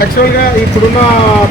యాక్చువల్గా ఇప్పుడున్న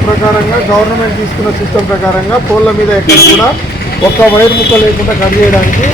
ప్రకారంగా గవర్నమెంట్ తీసుకున్న సిస్టమ్ ప్రకారంగా పోల్ల మీద ఎక్కడ కూడా ఒక్క వైర్ ముక్క లేకుండా కట్ చేయడానికి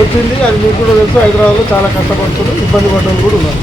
వచ్చింది. అది మీకు కూడా తెలుసు హైదరాబాద్లో చాలా కష్టపడుతున్నారు ఇబ్బంది పడ్డలు కూడా ఉన్నారు.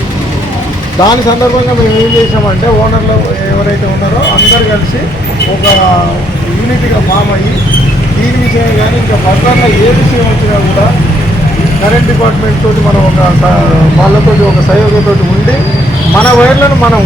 దాని సందర్భంగా మేము ఏం చేసామంటే ఓనర్లు ఎవరైతే ఉన్నారో అందరు కలిసి ఒక యూనిట్గా ఫామ్ అయ్యి దీని విషయం కానీ ఇంకా ఫర్దర్లో ఏ విషయం వచ్చినా కూడా కరెంట్ డిపార్ట్మెంట్ తోటి మనం ఒక వాళ్ళతో ఒక సహయోగంతో ఉండి మన వైర్లను మనం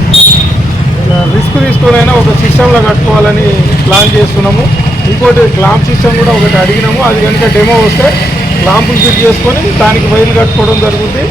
రిస్క్ తీసుకునైనా ఒక సిస్టంలో కట్టుకోవాలని ప్లాన్ చేస్తున్నాము. ఇంకోటి క్లాంప్ సిస్టమ్ కూడా ఒకటి అడిగినాము. అది కనుక డెమో వస్తే క్లాంపులు ఫిట్ చేసుకొని దానికి వైర్లు కట్టుకోవడం జరుగుతుంది.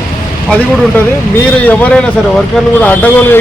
అది కూడా ఉంటుంది. మీరు ఎవరైనా సరే వర్కర్లు కూడా అడ్డగోలు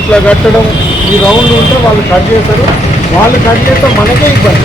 ఇట్లా కట్టడం ఈ రౌండ్ ఉంటే వాళ్ళు కట్ చేస్తారు. వాళ్ళు కట్ చేస్తే మనకే ఇబ్బంది.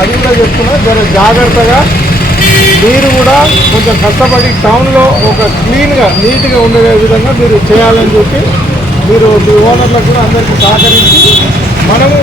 అది కూడా చెప్తున్నా జర జాగ్రత్తగా మీరు కూడా కొంచెం కష్టపడి టౌన్లో ఒక క్లీన్గా నీట్గా ఉండే విధంగా మీరు చేయాలని చెప్పి మీరు మీ ఓనర్లకు కూడా అందరికీ సహకరించి మనము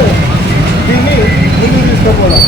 దీన్ని ముందుకు తీసుకుపోదాం.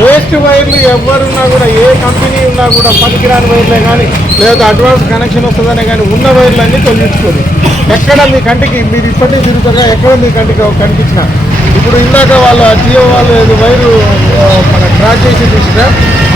వేస్ట్ వైర్లు ఎవరున్నా కూడా ఏ కంపెనీ ఉన్నా కూడా పనికిరాని వైర్లే కానీ లేదా అడ్వాన్స్ కనెక్షన్ వస్తుందనే కానీ ఉన్న వైర్లు అన్నీ తొలగించుకోరు ఎక్కడ మీ కంటికి మీరు ఇప్పటికీ తిరుగుతారా ఎక్కడ మీ కంటికి కనిపించిన. ఇప్పుడు ఇందాక వాళ్ళ జియో వాళ్ళు ఏదో వైరు మన ట్రాక్ చేసి చూసినా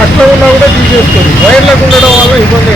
అట్లా ఉన్నా కూడా తీసేసుకోరు వైర్లకు ఉండడం వల్ల ఇబ్బంది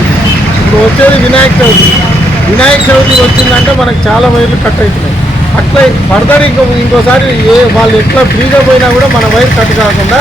ఇప్పుడు వచ్చేది వినాయక చవితి. వినాయక చవితి వచ్చిందంటే మనకు చాలా వైర్లు కట్ అవుతున్నాయి. అట్లా ఫర్దర్ ఇంకో ఇంకోసారి ఏ వాళ్ళు ఎట్లా ఫ్రీగా పోయినా కూడా మన వైర్ కట్ కాకుండా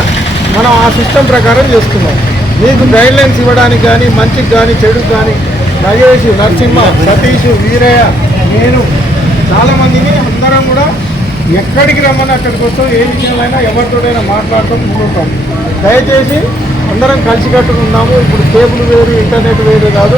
మనం ఆ సిస్టమ్ ప్రకారం చేస్తున్నాం మీకు గైడ్ లైన్స్ ఇవ్వడానికి కానీ మంచికి కానీ చెడుకు కానీ నగేష్ నరసింహ సతీష్ వీరయ్య నేను చాలామందిని అందరం కూడా ఎక్కడికి రమ్మని అక్కడికి వస్తాం ఏ విషయాలైనా ఎవరితోనైనా మాట్లాడటం ఉంటాం దయచేసి అందరం కలిసి కట్టుకున్నాము ఇప్పుడు కేబుల్ వేరు ఇంటర్నెట్ వేరు కాదు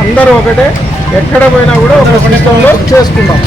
అందరూ ఒకటే. ఎక్కడ పోయినా కూడా ఒక సిస్టంలో చేసుకున్నాం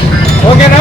ఓకేనా?